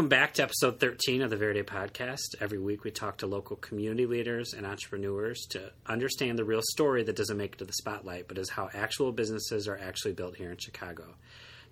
Welcome back to episode 13 of the Verde podcast. Every week we talk to local community leaders and entrepreneurs to understand the real story that doesn't make it to the spotlight, but is how actual businesses are actually built here in Chicago.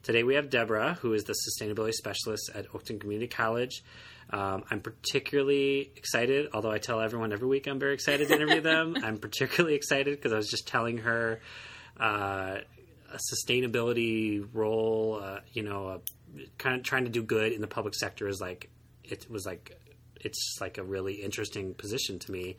Today we have Debra, who is the sustainability specialist at Oakton Community College. Um, I'm particularly excited, although I tell everyone every week I'm very excited to interview them. I'm particularly excited because I was just telling her uh, a sustainability role, uh, you know, a kind of trying to do good in the public sector is like it was like it's like a really interesting position to me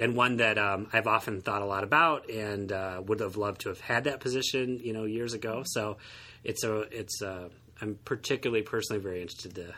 and one that um, I've often thought a lot about and uh, would have loved to have had that position you know years ago. So it's a it's a I'm particularly personally very interested to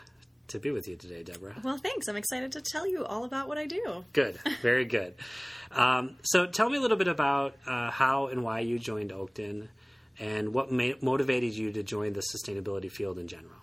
to be with you today Debra. Well thanks. I'm excited to tell you all about what I do. Good. Very good. Um, so tell me a little bit about uh, how and why you joined Oakton and what ma- motivated you to join the sustainability field in general?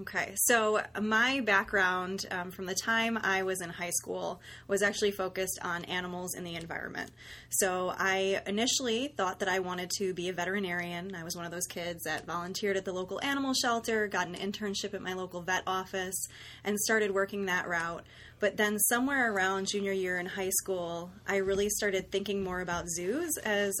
Okay, so my background um, from the time I was in high school was actually focused on animals and the environment. So I initially thought that I wanted to be a veterinarian. I was one of those kids that volunteered at the local animal shelter, got an internship at my local vet office, and started working that route. But then, somewhere around junior year in high school, I really started thinking more about zoos as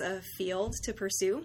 a field to pursue.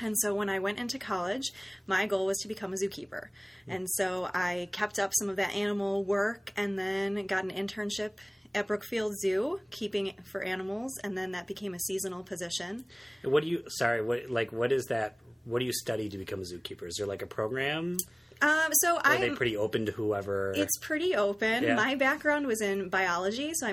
And so when I went into college, my goal was to become a zookeeper. Mm-hmm. And so I kept up some of that animal work and then got an internship at Brookfield Zoo, keeping for animals, and then that became a seasonal position. What do you? Sorry, what like what is that? What do you study to become a zookeeper? Is there like a program? Um, so I they pretty open to whoever. It's pretty open. Yeah. My background was in biology, so I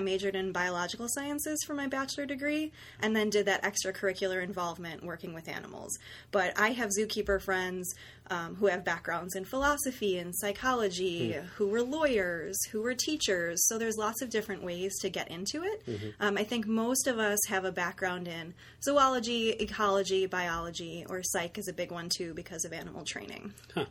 majored in biological sciences for my bachelor degree, and then did that extracurricular involvement working with animals. But I have zookeeper friends um, who have backgrounds in philosophy and psychology, mm. who were lawyers, who were teachers. So there's lots of different ways to get into it. Mm-hmm. Um, I think most of us have a background in zoology, ecology, biology, or psych is a big one too because of animal training. Huh.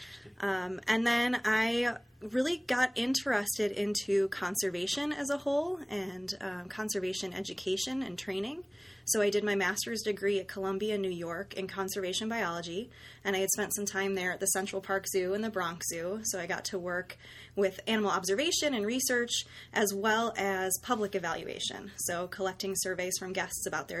Um, and then I really got interested into conservation as a whole and um, conservation education and training. So I did my master's degree at Columbia, New York in conservation biology, and I had spent some time there at the Central Park Zoo and the Bronx Zoo. So I got to work with animal observation and research as well as public evaluation. So collecting surveys from guests about their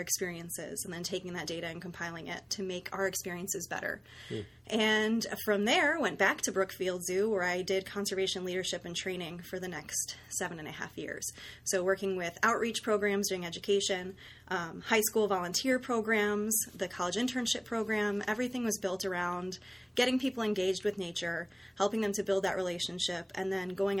experiences and then taking that data and compiling it to make our experiences better. Mm. And from there, went back to Brookfield Zoo where I did conservation leadership and training for the next seven and a half years. So working with outreach programs, doing education, um, high school volunteer programs, the college internship program. Everything was built around getting people engaged with nature, helping them to build that relationship, and then going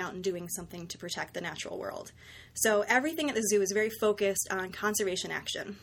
out and doing something to protect the natural world. So everything at the zoo is very focused on conservation action.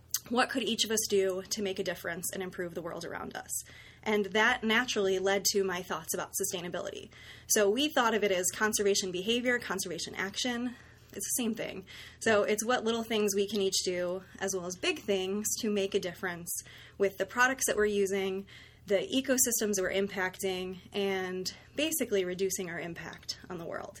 What could each of us do to make a difference and improve the world around us? And that naturally led to my thoughts about sustainability. So we thought of it as conservation behavior, conservation action. It's the same thing. So it's what little things we can each do, as well as big things, to make a difference with the products that we're using, the ecosystems we're impacting, and basically reducing our impact on the world.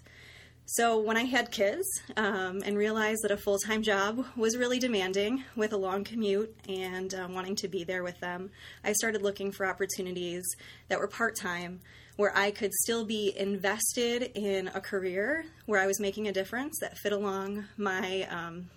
So, when I had kids um, and realized that a full time job was really demanding with a long commute and uh, wanting to be there with them, I started looking for opportunities that were part time where I could still be invested in a career where I was making a difference that fit along my um,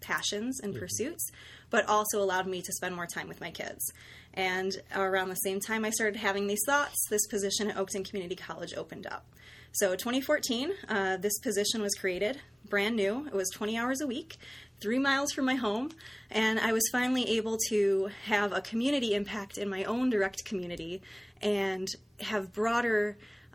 passions and mm-hmm. pursuits, but also allowed me to spend more time with my kids. And around the same time I started having these thoughts, this position at Oakton Community College opened up. So 2014, uh, this position was created, brand new. It was 20 hours a week, three miles from my home, and I was finally able to have a community impact in my own direct community and have broader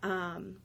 um,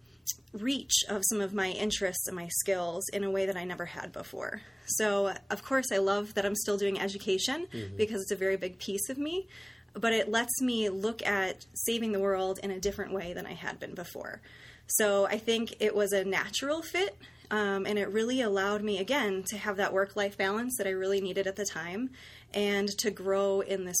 reach of some of my interests and my skills in a way that I never had before. So, of course, I love that I'm still doing education mm-hmm. because it's a very big piece of me, but it lets me look at saving the world in a different way than I had been before. So, I think it was a natural fit. Um, and it really allowed me, again, to have that work life balance that I really needed at the time and to grow in this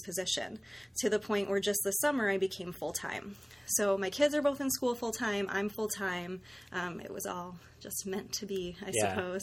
position to the point where just this summer I became full time. So my kids are both in school full time. I'm full time. Um, it was all just meant to be, I yeah. suppose.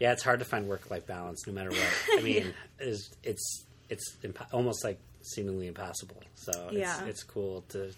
Yeah, it's hard to find work life balance no matter what. I mean, yeah. it's it's it's impo- almost like seemingly impossible. So it's, yeah. it's cool to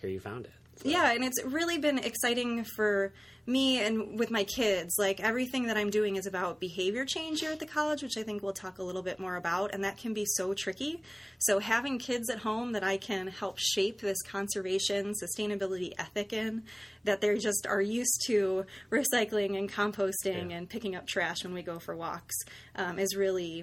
hear you found it. So. Yeah, and it's really been exciting for me and with my kids, like everything that I'm doing is about behavior change here at the college, which I think we'll talk a little bit more about, and that can be so tricky. So having kids at home that I can help shape this conservation, sustainability ethic in, that they just are used to recycling and composting yeah. and picking up trash when we go for walks, um, is really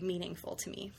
meaningful to me.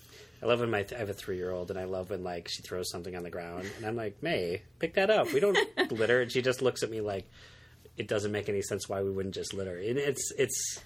I love when my th- I have a three year old, and I love when like she throws something on the ground, and I'm like, May, pick that up. We don't litter, and she just looks at me like it doesn't make any sense why we wouldn't just litter. And it's it's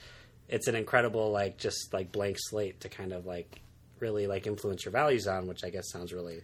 it's an incredible like just like blank slate to kind of like really like influence your values on, which I guess sounds really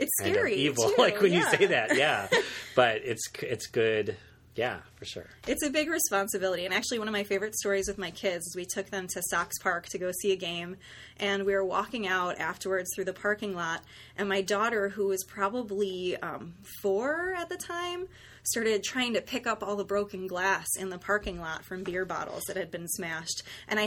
it's scary evil too. like when yeah. you say that yeah but it's it's good yeah for sure. It's a big responsibility and actually one of my favorite stories with my kids is we took them to sox park to go see a game and we were walking out afterwards through the parking lot and my daughter who was probably um, four at the time started trying to pick up all the broken glass in the parking lot from beer bottles that had been smashed. And I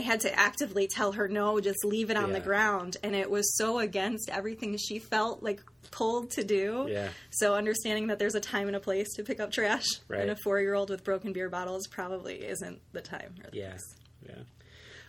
had to actively tell her, no, just leave it on yeah. the ground. And it was so against everything she felt like pulled to do. Yeah. So understanding that there's a time and a place to pick up trash right. and a four year old with broken beer bottles probably isn't the time. or The yeah. Place. Yeah.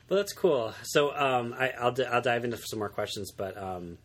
Well, that's cool. So um, I, will d- I'll dive into some more questions, but um,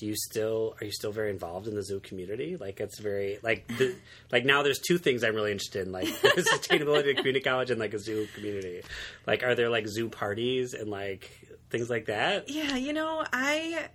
do you still are you still very involved in the zoo community? Like it's very like the, like now there's two things I'm really interested in, like sustainability at community college and like a zoo community. Like are there like zoo parties and like things like that? Yeah, you know, I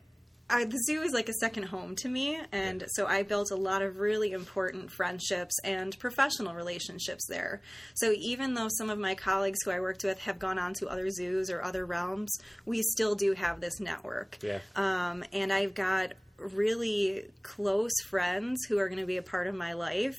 I, the zoo is like a second home to me, and so I built a lot of really important friendships and professional relationships there. So even though some of my colleagues who I worked with have gone on to other zoos or other realms, we still do have this network. Yeah. Um, and I've got really close friends who are going to be a part of my life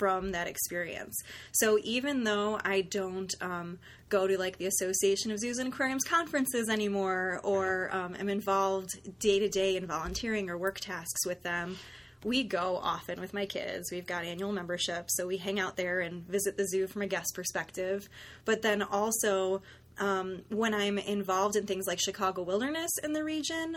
from that experience. So even though I don't um, go to like the Association of Zoos and Aquariums conferences anymore, or um, am involved day to day in volunteering or work tasks with them, we go often with my kids. We've got annual memberships, so we hang out there and visit the zoo from a guest perspective. But then also um, when I'm involved in things like Chicago Wilderness in the region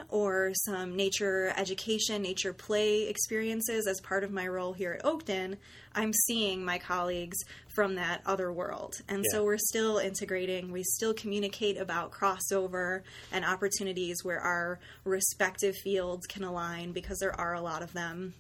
or some nature education, nature play experiences as part of my role here at Oakton, I'm seeing my colleagues from that other world. And yeah. so we're still integrating, we still communicate about crossover and opportunities where our respective fields can align because there are a lot of them.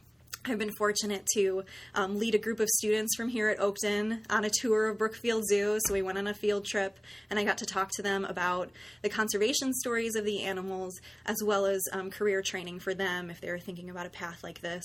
I've been fortunate to um, lead a group of students from here at Oakton on a tour of Brookfield Zoo. So we went on a field trip and I got to talk to them about the conservation stories of the animals as well as um, career training for them if they were thinking about a path like this.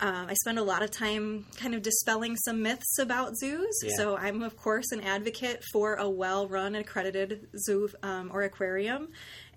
Um, I spend a lot of time kind of dispelling some myths about zoos. Yeah. So I'm, of course, an advocate for a well run, accredited zoo um, or aquarium.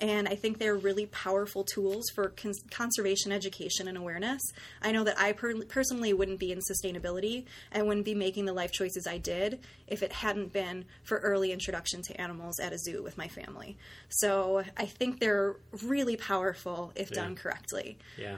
And I think they're really powerful tools for cons- conservation education and awareness. I know that I per- personally wouldn't be in sustainability and wouldn't be making the life choices I did if it hadn't been for early introduction to animals at a zoo with my family. So I think they're really powerful if yeah. done correctly. Yeah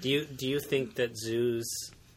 do you do you think that zoos?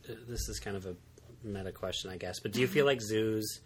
Uh, this is kind of a meta question, I guess, but do you feel like zoos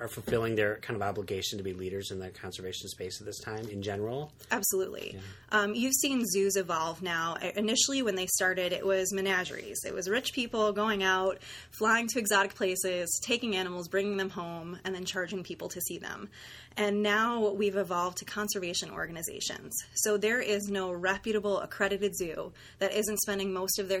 are fulfilling their kind of obligation to be leaders in the conservation space at this time in general? Absolutely. Yeah. Um, you've seen zoos evolve now. Initially, when they started, it was menageries. It was rich people going out, flying to exotic places, taking animals, bringing them home, and then charging people to see them. And now we've evolved to conservation organizations. So there is no reputable accredited zoo that isn't spending most of their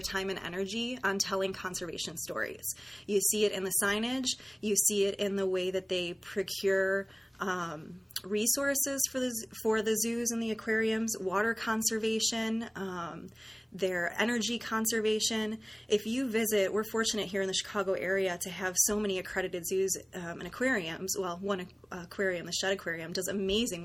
time and energy on telling conservation stories. You see it in the signage, you see it in the way that they procure um, resources for the for the zoos and the aquariums, water conservation, um, their energy conservation. If you visit, we're fortunate here in the Chicago area to have so many accredited zoos um, and aquariums. Well, one aquarium, the Shedd Aquarium, does amazing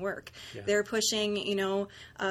work. Yeah. They're pushing, you know,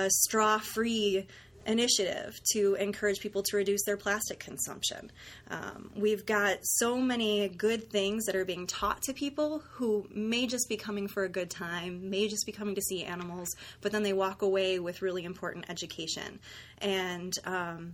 straw-free initiative to encourage people to reduce their plastic consumption. Um, we've got so many good things that are being taught to people who may just be coming for a good time, may just be coming to see animals, but then they walk away with really important education. And um,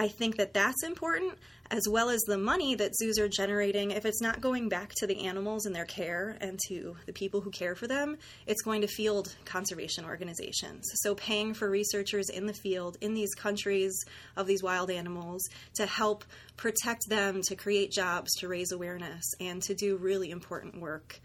I think that that's important, as well as the money that zoos are generating. If it's not going back to the animals and their care and to the people who care for them, it's going to field conservation organizations. So, paying for researchers in the field in these countries of these wild animals to help protect them, to create jobs, to raise awareness, and to do really important work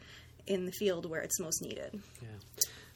in the field where it's most needed. Yeah,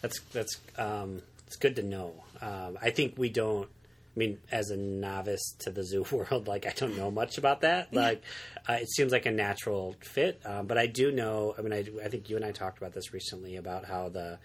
that's that's um, it's good to know. Um, I think we don't I mean, as a novice to the zoo world, like I don't know much about that. Like, uh, it seems like a natural fit, um, but I do know. I mean, I, I think you and I talked about this recently about how the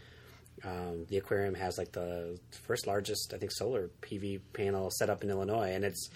um, the aquarium has like the first largest, I think, solar PV panel set up in Illinois, and it's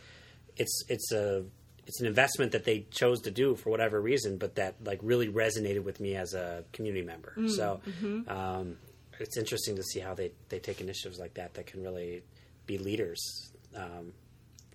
it's it's a it's an investment that they chose to do for whatever reason, but that like really resonated with me as a community member. Mm, so mm-hmm. um, it's interesting to see how they they take initiatives like that that can really be leaders um,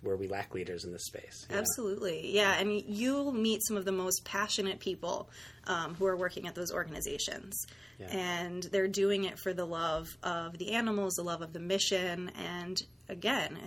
where we lack leaders in this space. Absolutely, yeah. And you'll meet some of the most passionate people um, who are working at those organizations. Yeah. And they're doing it for the love of the animals, the love of the mission, and again,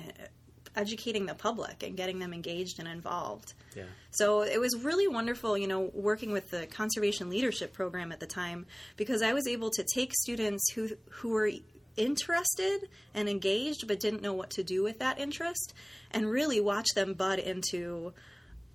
educating the public and getting them engaged and involved. Yeah. So it was really wonderful, you know, working with the conservation leadership program at the time because I was able to take students who who were interested and engaged but didn't know what to do with that interest and really watch them bud into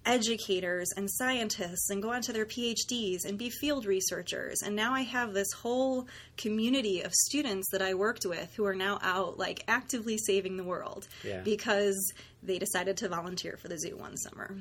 educators and scientists and go on to their PhDs and be field researchers. And now I have this whole community of students that I worked with who are now out like actively saving the world yeah. because they decided to volunteer for the zoo one summer.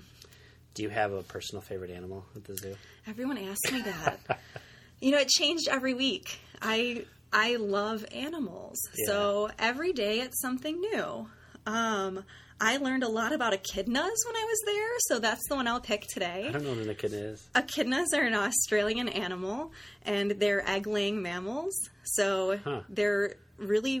Do you have a personal favorite animal at the zoo? Everyone asks me that. you know, it changed every week. I I love animals. Yeah. So every day it's something new. Um, I learned a lot about echidnas when I was there, so that's the one I'll pick today. I don't know what an echidna is. Echidnas are an Australian animal, and they're egg-laying mammals. So huh. they're really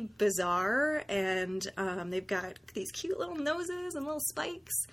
bizarre, and um, they've got these cute little noses and little spikes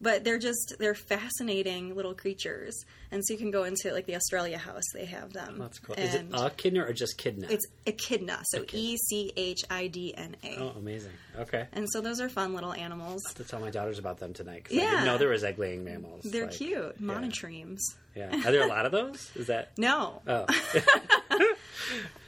but they're just they're fascinating little creatures. And so you can go into like the australia house they have them. That's cool. And is it echidna or just kidna it's echidna so e-c-h-i-d-n-a oh amazing. Okay. And so those are fun little animals. I have to tell my daughters about them tonight because yeah. i didn't know there was egg laying mammals they're like, cute. monotremes. Yeah. yeah are there a lot of those? Is that no. Oh.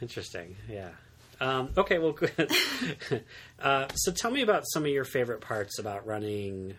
Interesting. Yeah. Um, okay, well, good. uh, so tell me about some of your favorite parts about running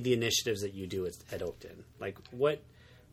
the initiatives that you do at, at Oakton? Like what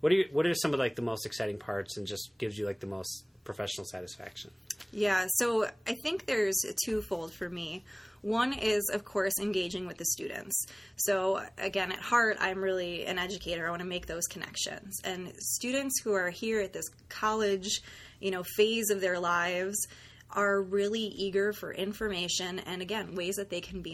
what are you, what are some of like the most exciting parts and just gives you like the most professional satisfaction? Yeah, so I think there's twofold for me. One is, of course, engaging with the students. So, again, at heart, I'm really an educator. I want to make those connections. And students who are here at this college, you know, phase of their lives, are really eager for information and again ways that they can be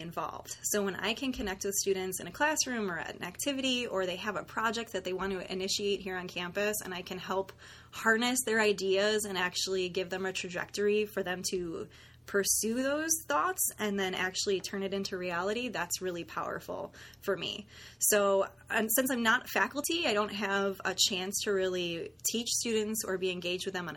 involved. So when i can connect with students in a classroom or at an activity or they have a project that they want to initiate here on campus and i can help harness their ideas and actually give them a trajectory for them to pursue those thoughts and then actually turn it into reality, that's really powerful for me. So, and since I'm not faculty, I don't have a chance to really teach students or be engaged with them on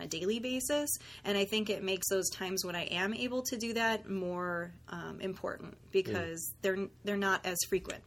a daily basis. And I think it makes those times when I am able to do that more um, important because mm. they're they're not as frequent.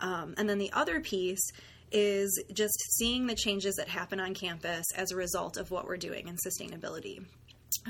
Um, and then the other piece is just seeing the changes that happen on campus as a result of what we're doing in sustainability.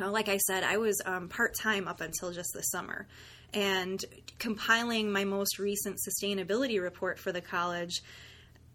Uh, like I said, I was um, part time up until just this summer. And compiling my most recent sustainability report for the college,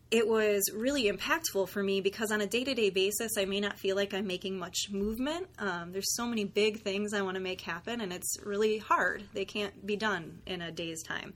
it was really impactful for me because on a day to day basis, I may not feel like I'm making much movement. Um, there's so many big things I want to make happen, and it's really hard. They can't be done in a day's time.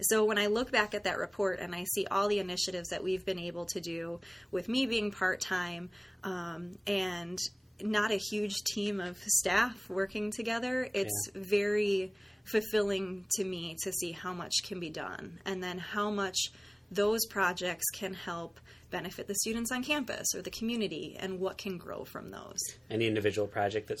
So when I look back at that report and I see all the initiatives that we've been able to do with me being part time um, and not a huge team of staff working together. It's yeah. very fulfilling to me to see how much can be done and then how much those projects can help benefit the students on campus or the community and what can grow from those. Any individual project that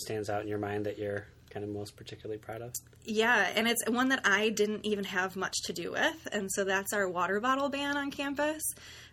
stands out in your mind that you're kind of most particularly proud of? Yeah, and it's one that I didn't even have much to do with, and so that's our water bottle ban on campus.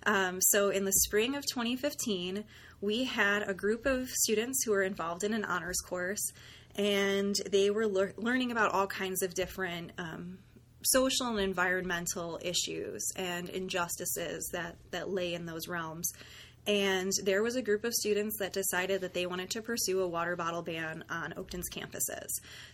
Um, so in the spring of 2015, we had a group of students who were involved in an honors course, and they were learning about all kinds of different um, social and environmental issues and injustices that, that lay in those realms. And there was a group of students that decided that they wanted to pursue a water bottle ban on Oakton's campuses.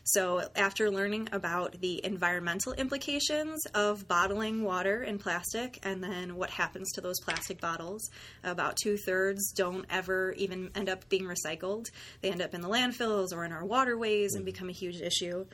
So, after learning about the environmental implications of bottling water in plastic and then what happens to those plastic bottles, about two thirds don't ever even end up being recycled. They end up in the landfills or in our waterways and hmm. become a huge issue.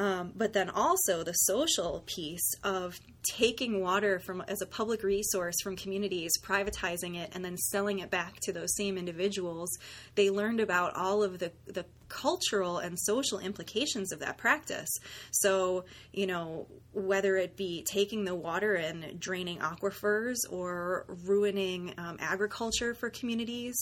Um, but then also the social piece of taking water from as a public resource from communities, privatizing it, and then selling it back to those same individuals. They learned about all of the the cultural and social implications of that practice. So, you know, whether it be taking the water and draining aquifers or ruining um, agriculture for communities,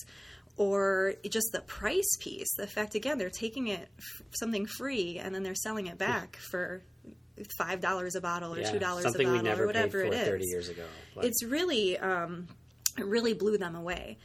or just the price piece. The fact again, they're taking it f- something free and then they're selling it back for five dollars a bottle or Yeah, two dollars a bottle never or whatever paid for is. 30 years ago. But- It's really um, it really blew them away.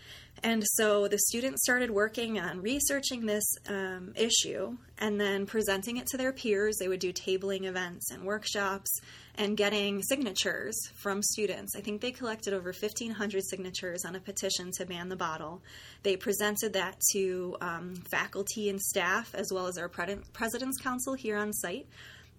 And so the students started working on researching this um, issue and then presenting it to their peers. They would do tabling events and workshops and getting signatures from students. I think they collected over 1,500 signatures on a petition to ban the bottle. They presented that to um, faculty and staff as well as our President's Council here on site.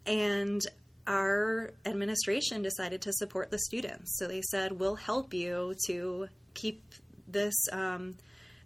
And our administration decided to support the students. So they said, "We'll help you to keep this um,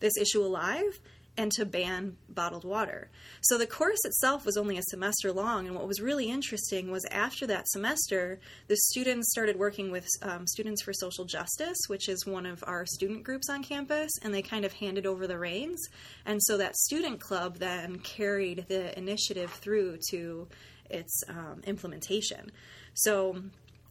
this issue alive and to ban bottled water." So the course itself was only a semester long, and what was really interesting was after that semester, the students started working with um, Students for Social Justice, which is one of our student groups on campus, and they kind of handed over the reins. And so that student club then carried the initiative through to its um, implementation. So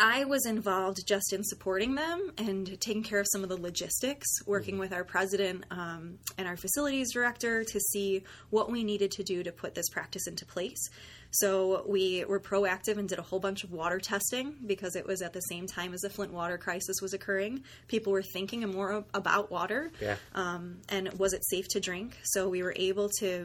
I was involved just in supporting them and taking care of some of the logistics, working with our president um, and our facilities director to see what we needed to do to put this practice into place. So we were proactive and did a whole bunch of water testing because it was at the same time as the Flint water crisis was occurring. People were thinking more about water yeah. um, and was it safe to drink? So we were able to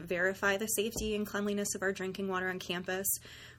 verify the safety and cleanliness of our drinking water on campus.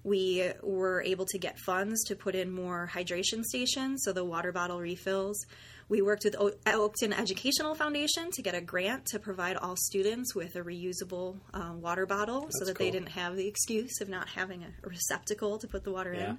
We were able to get funds to put in more hydration stations, so the water bottle refills. We worked with o- Oakton Educational Foundation to get a grant to provide all students with a reusable uh, water bottle so that they didn't have the excuse of not having a receptacle to put the water Yeah. in.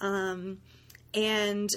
Um, and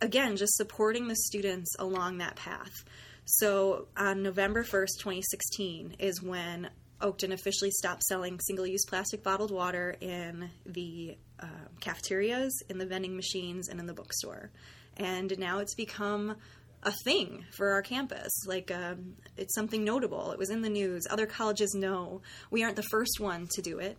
again, just supporting the students along that path. So on November 1st, 2016, is when Oakton officially stopped selling single use plastic bottled water in the uh, cafeterias, in the vending machines, and in the bookstore. And now it's become a thing for our campus. Like, um, it's something notable. It was in the news. Other colleges know. We aren't the first one to do it.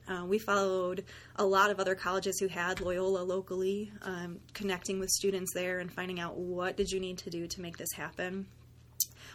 Uh, we followed a lot of other colleges who had Loyola locally, um, connecting with students there and finding out what did you need to do to make this happen.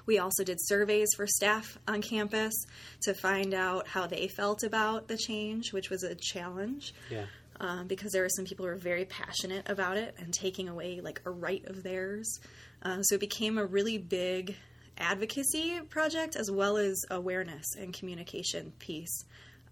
We also did surveys for staff on campus to find out how they felt about the change, which was a challenge Yeah. Um, because there were some people who were very passionate about it and taking away like a right of theirs. Uh, so it became a really big advocacy project as well as awareness and communication piece.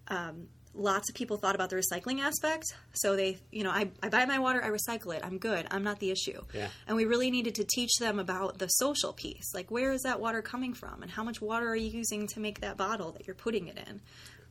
Um, lots of people thought about the recycling aspect. So they, you know, I, I buy my water, I recycle it, I'm good, I'm not the issue. Yeah. And we really needed to teach them about the social piece. Like, where is that water coming from? And how much water are you using to make that bottle that you're putting it in?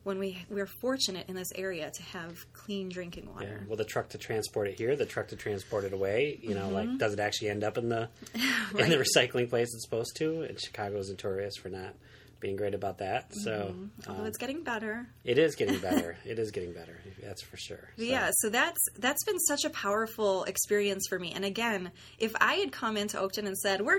When we, we're fortunate in this area to have clean drinking Yeah. water. Well, the truck to transport it here, the truck to transport it away. You know, Mm-hmm. like does it actually end up in the in the recycling place it's supposed to? And Chicago's notorious for not being great about that. So Although um, it's getting better. it is getting better. it is getting better. That's for sure. So, yeah, so that's that's been such a powerful experience for me. And again, if I had come into Oakton and said we're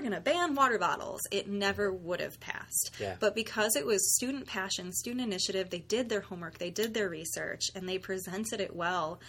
going to ban water bottles, it never would have passed. Yeah. But because it was student passion, student initiative, they did their homework, they did their research, and they presented it well.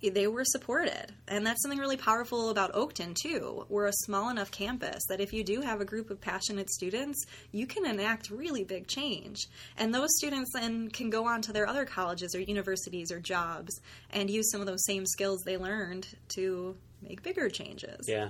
They were supported, and that's something really powerful about Oakton too. We're a small enough campus that if you do have a group of passionate students, you can enact really big change. And those students then can go on to their other colleges or universities or jobs and use some of those same skills they learned to make bigger changes. Yeah.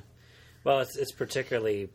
Well, it's it's particularly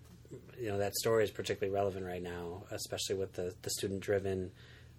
you know that story is particularly relevant right now, especially with the the student driven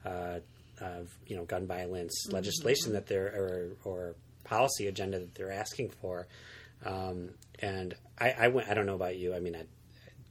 uh, uh, you know gun violence Mm-hmm. legislation that there are or or policy agenda that they're asking for. Um, and I, I went. I don't know about you. I mean, I,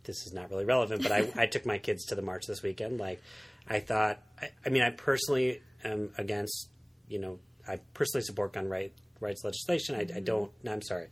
this is not really relevant, but I, I took my kids to the march this weekend. Like, I thought. I, I mean, I personally am against. You know, I personally support gun right rights legislation. I, I mm-hmm. don't. No, I'm sorry.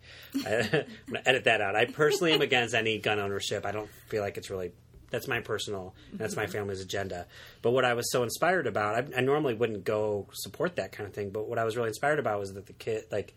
I, am going to edit that out. I personally am against any gun ownership. I don't feel like it's really. That's my personal. That's my mm-hmm. family's agenda. But what I was so inspired about, I, I normally wouldn't go support that kind of thing. But what I was really inspired about was that the kid, like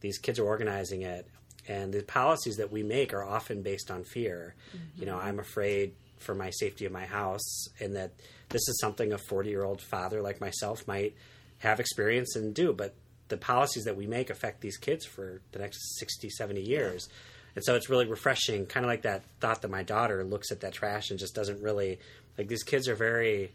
these kids, are organizing it, and the policies that we make are often based on fear. Mm-hmm. You know, I'm afraid for my safety of my house, and that this is something a 40 year old father like myself might have experience and do. But the policies that we make affect these kids for the next 60, 70 years. And so it's really refreshing, kind of like that thought that my daughter looks at that trash and just doesn't really like these kids are very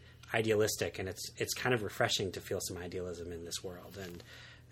idealistic and it's it's kind of refreshing to feel some idealism in this world and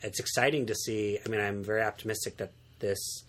it's exciting to see I mean I'm very optimistic that this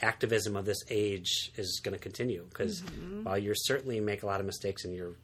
activism of this age is going to continue because mm-hmm. while you certainly make a lot of mistakes and you're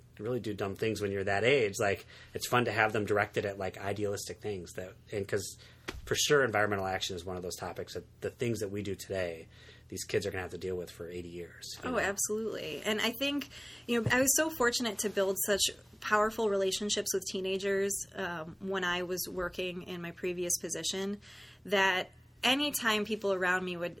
really do dumb things when you're that age. Like it's fun to have them directed at like idealistic things that, and because for sure environmental action is one of those topics that the things that we do today, these kids are going to have to deal with for 80 years. Oh, know? absolutely. And I think, you know, I was so fortunate to build such powerful relationships with teenagers um, when I was working in my previous position that anytime people around me would,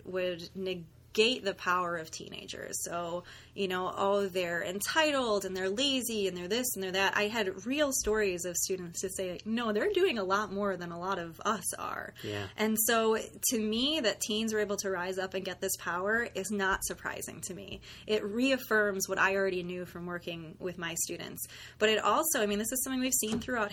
would negate negate the power of teenagers. So, you know, oh, they're entitled and they're lazy and they're this and they're that. I had real stories of students to say, like, no, they're doing a lot more than a lot of us are. Yeah. And so, to me, that teens were able to rise up and get this power is not surprising to me. It reaffirms what I already knew from working with my students. But it also, I mean, this is something we've seen throughout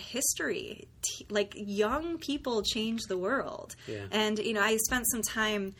history. T- like, young people change the world. Yeah. And, you know, I spent some time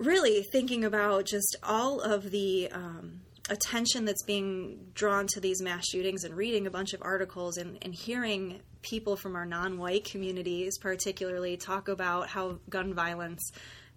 really thinking about just all of the um, attention that's being drawn to these mass shootings and reading a bunch of articles and, and hearing people from our non white communities, particularly, talk about how gun violence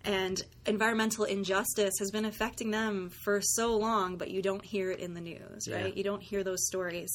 and environmental injustice has been affecting them for so long, but you don't hear it in the news, right? You don't hear those stories.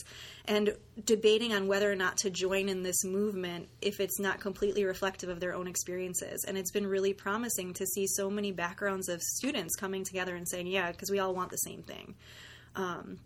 And debating on whether or not to join in this movement if it's not completely reflective of their own experiences. And it's been really promising to see so many backgrounds of students coming together and saying, yeah, because we all want the same thing. Um,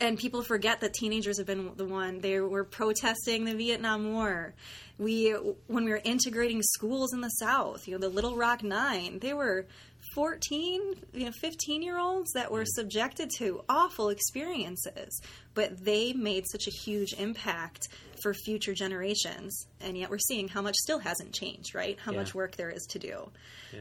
and people forget that teenagers have been the one they were protesting the Vietnam War. We when we were integrating schools in the South, you know, the Little Rock 9, they were 14, you know, 15 year olds that were mm. subjected to awful experiences, but they made such a huge impact for future generations. And yet we're seeing how much still hasn't changed, right? How yeah. much work there is to do. Yeah.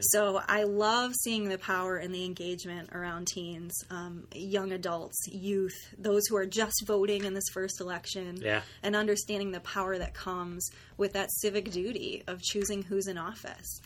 So I love seeing the power and the engagement around teens, um, young adults, youth, those who are just voting in this first election, yeah. and understanding the power that comes with that civic duty of choosing who's in office.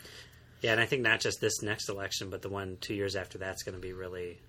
Yeah, and I think not just this next election, but the one two years after that's going to be really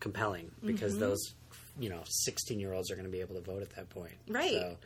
compelling because mm-hmm. those, you know, 16 year olds are going to be able to vote at that point. Right. So,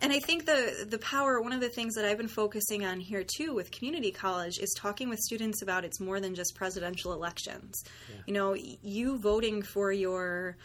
and I think the the power one of the things that I've been focusing on here too with community college is talking with students about it's more than just presidential elections. Yeah. You know, you voting for your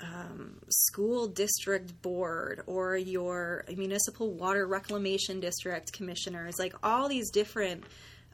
um, school district board or your municipal water reclamation district commissioners, like all these different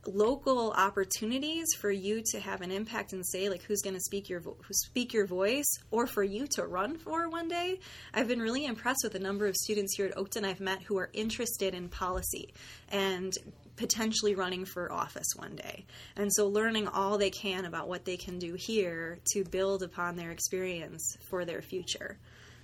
local opportunities for you to have an impact and say like who's going to speak your vo- speak your voice or for you to run for one day i've been really impressed with the number of students here at oakton i've met who are interested in policy and potentially running for office one day. And so learning all they can about what they can do here to build upon their experience for their future.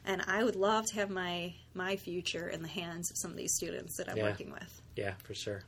And I would love to have my my future in the hands of some of these students that I'm yeah. working with. Yeah, for sure.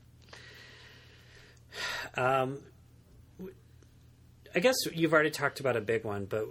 Um, I guess you've already talked about a big one, but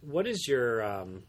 what is your um,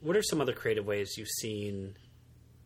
what are some other creative ways you've seen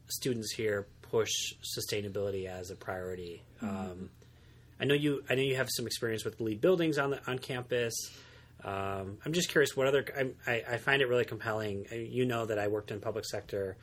students here push sustainability as a priority? Mm-hmm. Um, I know you. I know you have some experience with LEED buildings on the on campus. Um, I'm just curious what other. I, I, find it really compelling. You know that I worked in public sector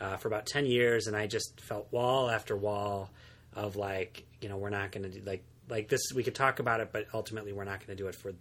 uh, for about ten years, and I just felt wall after wall of like, you know, we're not going to do like like this we could talk about it but ultimately we're not going to do it for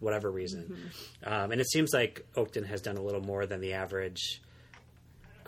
whatever reason mm-hmm. um, and it seems like oakton has done a little more than the average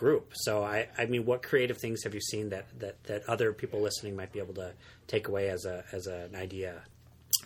group. So I, I mean, what creative things have you seen that, that, that other people listening might be able to take away as a as an idea?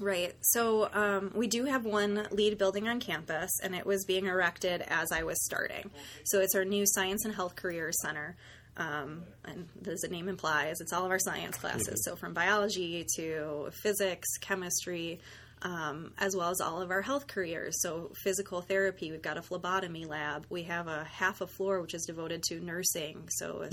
Right. So um, we do have one LEED building on campus, and it was being erected as I was starting. So it's our new Science and Health Careers Center. Um, and as the name implies, it's all of our science classes. Mm-hmm. So from biology to physics, chemistry, um, as well as all of our health careers. So, physical therapy, we've got a phlebotomy lab. We have a half a floor which is devoted to nursing, so a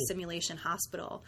simulation hospital.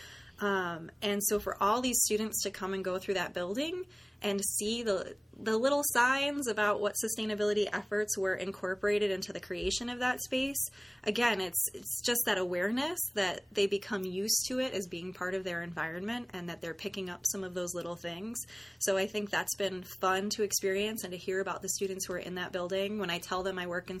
Um, and so, for all these students to come and go through that building and see the the little signs about what sustainability efforts were incorporated into the creation of that space again it's it's just that awareness that they become used to it as being part of their environment and that they're picking up some of those little things. So i think that's been fun to experience and to hear about the students who are in that building. When i tell them i work in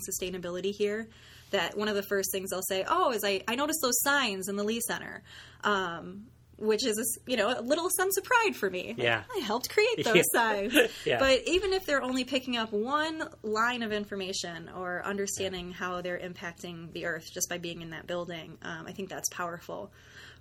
sustainability here that one of the first things they'll say oh is i, I noticed those signs in the lee center um, which is a, you know a little sense of pride for me. Yeah, I helped create those yeah. signs. yeah. But even if they're only picking up one line of information or understanding how they're impacting the earth just by being in that building, um, I think that's powerful.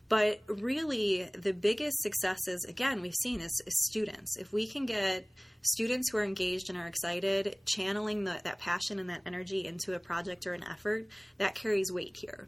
But really, the biggest successes, again, we've seen is, is students. If we can get students who are engaged and are excited, channeling the, that passion and that energy into a project or an effort, that carries weight here.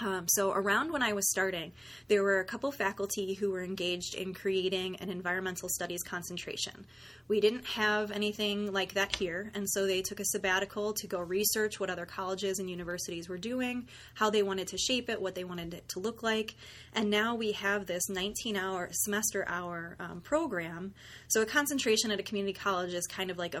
Um, so, around when I was starting, there were a couple faculty who were engaged in creating an environmental studies concentration. We didn't have anything like that here, and so they took a sabbatical to go research what other colleges and universities were doing, how they wanted to shape it, what they wanted it to look like. And now we have this 19 hour, semester hour um, program. So, a concentration at a community college is kind of like a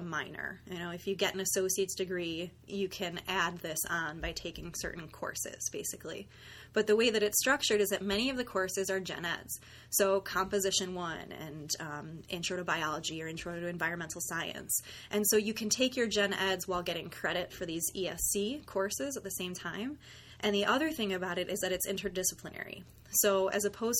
minor. You know, if you get an associate's degree, you can add this on by taking certain courses, basically. But the way that it's structured is that many of the courses are gen eds. So, Composition 1 and um, Intro to Biology or Intro to Environmental Science. And so you can take your gen eds while getting credit for these ESC courses at the same time. And the other thing about it is that it's interdisciplinary. So, as opposed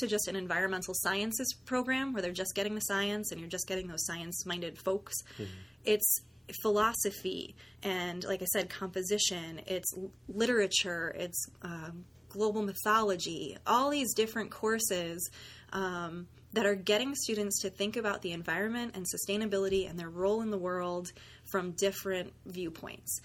to just an environmental sciences program where they're just getting the science and you're just getting those science minded folks, mm-hmm. it's philosophy and, like I said, composition, it's literature, it's um, global mythology, all these different courses um, that are getting students to think about the environment and sustainability and their role in the world from different viewpoints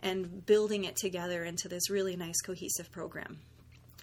and building it together into this really nice cohesive program.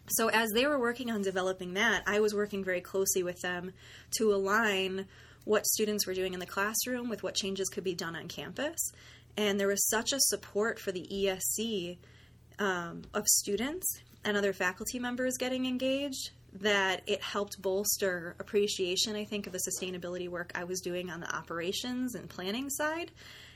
So, as they were working on developing that, I was working very closely with them to align what students were doing in the classroom with what changes could be done on campus. And there was such a support for the ESC um, of students and other faculty members getting engaged that it helped bolster appreciation, I think, of the sustainability work I was doing on the operations and planning side.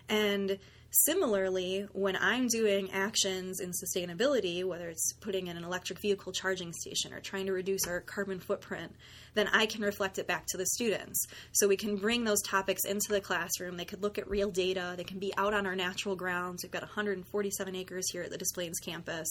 And Similarly, when I'm doing actions in sustainability, whether it's putting in an electric vehicle charging station or trying to reduce our carbon footprint, then I can reflect it back to the students. So we can bring those topics into the classroom. They could look at real data. They can be out on our natural grounds. We've got 147 acres here at the Des Plaines campus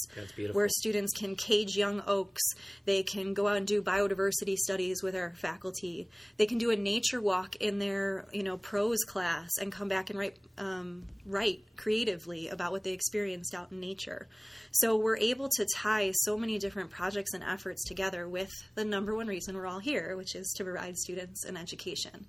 where students can cage young oaks. They can go out and do biodiversity studies with our faculty. They can do a nature walk in their, you know, prose class and come back and write um, write creatively about what they experienced out in nature. So we're able to tie so many different projects and efforts together with the number one reason we're all here, which is to provide students an education.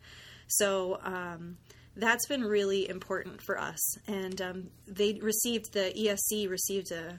So um, that's been really important for us. And um, they received, the ESC received a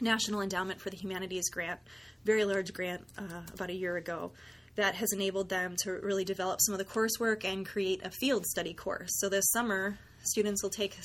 National Endowment for the Humanities grant, very large grant uh, about a year ago that has enabled them to really develop some of the coursework and create a field study course. So this summer, students will take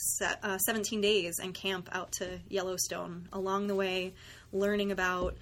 uh, 17 days and camp out to Yellowstone. Along the way, learning about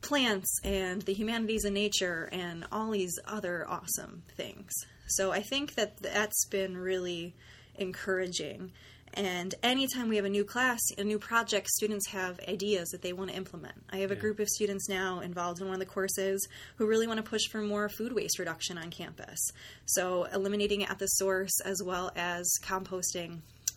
plants and the humanities and nature and all these other awesome things. So I think that that's been really encouraging. And anytime we have a new class, a new project, students have ideas that they want to implement. I have a group of students now involved in one of the courses who really want to push for more food waste reduction on campus. So, eliminating it at the source as well as composting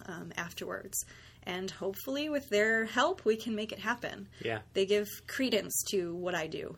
um, afterwards. And hopefully, with their help, we can make it happen. Yeah. They give credence to what I do.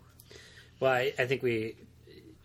Well, I, I think we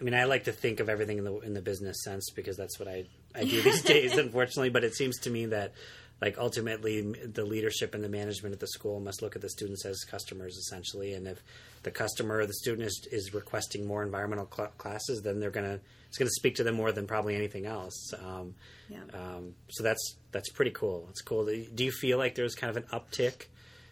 I mean, I like to think of everything in the in the business sense because that's what I I do these days, unfortunately. But it seems to me that like ultimately the leadership and the management of the school must look at the students as customers essentially and if the customer or the student is, is requesting more environmental cl- classes then they're going to it's going to speak to them more than probably anything else um, yeah. um, so that's that's pretty cool it's cool do you feel like there's kind of an uptick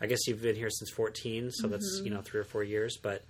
i guess you've been here since 14 so mm-hmm. that's you know three or four years but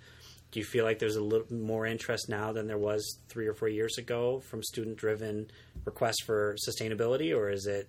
do you feel like there's a little more interest now than there was three or four years ago from student driven requests for sustainability or is it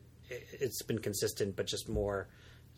it's been consistent, but just more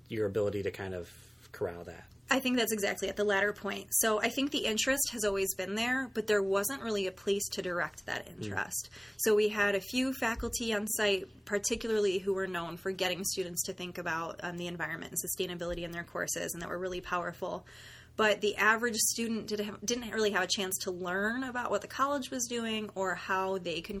your ability to kind of corral that. I think that's exactly at the latter point. So I think the interest has always been there, but there wasn't really a place to direct that mm. interest. Mm. So we had a few faculty on site, particularly who were known for getting students to think about um, the environment and sustainability in their courses, and that were really powerful but the average student did have, didn't really have a chance to learn about what the college was doing or how they can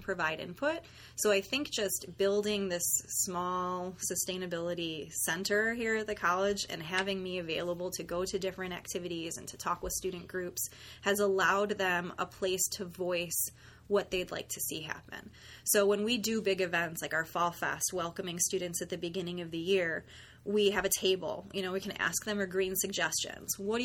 provide input. So I think just building this small sustainability center here at the college and having me available to go to different activities and to talk with student groups has allowed them a place to voice what they'd like to see happen. So when we do big events like our Fall Fest, welcoming students at the beginning of the year, we have a table. You know, we can ask them green suggestions. What do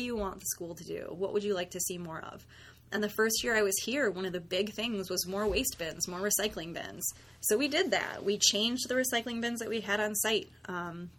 you want the school to do? What would you like to see more of? And the first year I was here, one of the big things was more waste bins, more recycling bins. So we did that. We changed the recycling bins that we had on site um,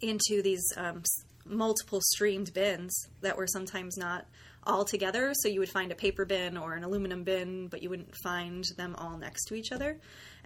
into these um, multiple streamed bins that were sometimes not all together. So you would find a paper bin or an aluminum bin, but you wouldn't find them all next to each other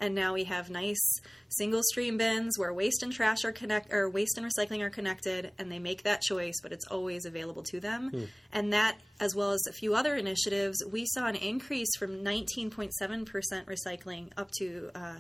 and now we have nice single stream bins where waste and trash are connect or waste and recycling are connected and they make that choice but it's always available to them hmm. and that as well as a few other initiatives we saw an increase from 19.7% recycling up to uh,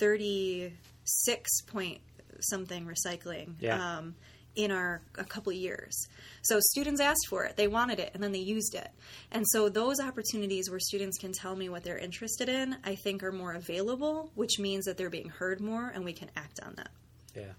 36 point something recycling yeah. um, in our a couple years. So students asked for it, they wanted it, and then they used it. And so those opportunities where students can tell me what they're interested in, I think are more available, which means that they're being heard more and we can act on that. Yeah.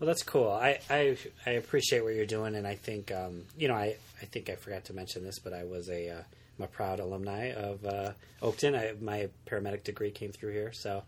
Well, that's cool. I, I, I appreciate what you're doing, and I think um, you know I, I think I forgot to mention this, but I was a uh, I'm a proud alumni of uh, Oakton. I, my paramedic degree came through here, so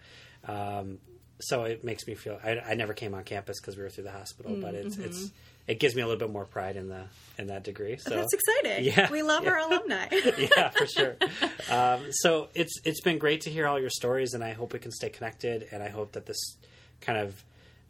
um, so it makes me feel I, I never came on campus because we were through the hospital, but it's it's mm-hmm. it gives me a little bit more pride in the in that degree. So that's exciting. Yeah, we love yeah. our alumni. yeah, for sure. Um, so it's it's been great to hear all your stories, and I hope we can stay connected. And I hope that this kind of,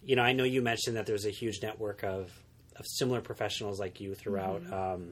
you know, I know you mentioned that there's a huge network of of similar professionals like you throughout. Mm-hmm. Um,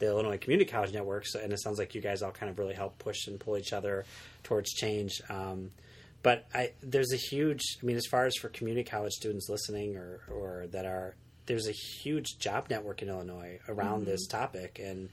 the Illinois Community College networks, and it sounds like you guys all kind of really help push and pull each other towards change. Um, but I, there's a huge. I mean, as far as for community college students listening or or that are there's a huge job network in Illinois around mm-hmm. this topic, and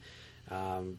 um,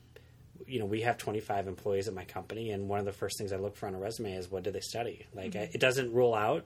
you know we have 25 employees at my company, and one of the first things I look for on a resume is what do they study. Like mm-hmm. I, it doesn't rule out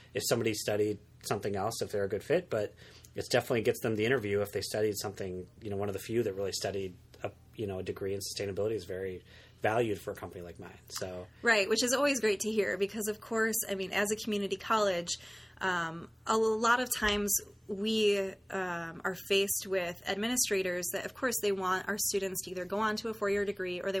if somebody studied something else if they're a good fit, but it definitely gets them the interview if they studied something. You know, one of the few that really studied a you know a degree in sustainability is very valued for a company like mine. So right, which is always great to hear because, of course, I mean, as a community college, um, a lot of times we um, are faced with administrators that, of course, they want our students to either go on to a four year degree or they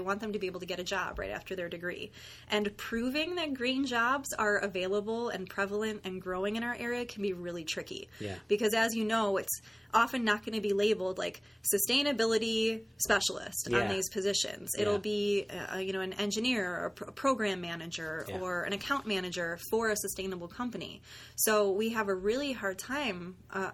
want them to be able to get a job right after their degree. And proving that green jobs are available and prevalent and growing in our area can be really tricky. Yeah. Because, as you know, it's often not going to be labeled like sustainability specialist yeah. on these positions. It'll be, uh, you know, an engineer or a, program manager yeah. or an account manager for a sustainable company. So we have a really hard time uh,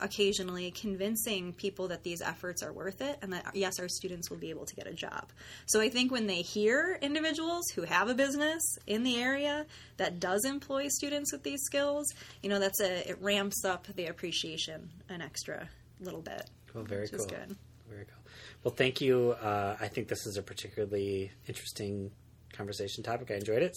occasionally convincing people that these efforts are worth it and that yes, our students will be able to get a job. So I think when they hear individuals who have a business in the area that does employ students with these skills, you know, that's a it ramps up the appreciation an extra little bit. Well, very cool. good. Very cool. Well, thank you. Uh, I think this is a particularly interesting conversation topic. I enjoyed it.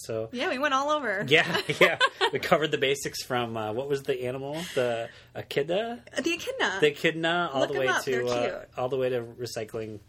So yeah, we went all over. Yeah, yeah. we covered the basics from uh, what was the animal, the echidna, the echidna, the echidna, all Look the way to uh, all the way to recycling.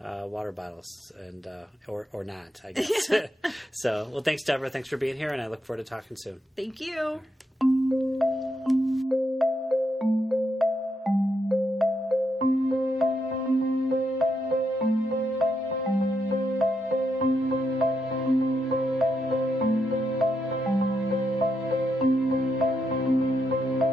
Uh, water bottles and uh, or or not, I guess. so, well, thanks, Debra. Thanks for being here, and I look forward to talking soon. Thank you.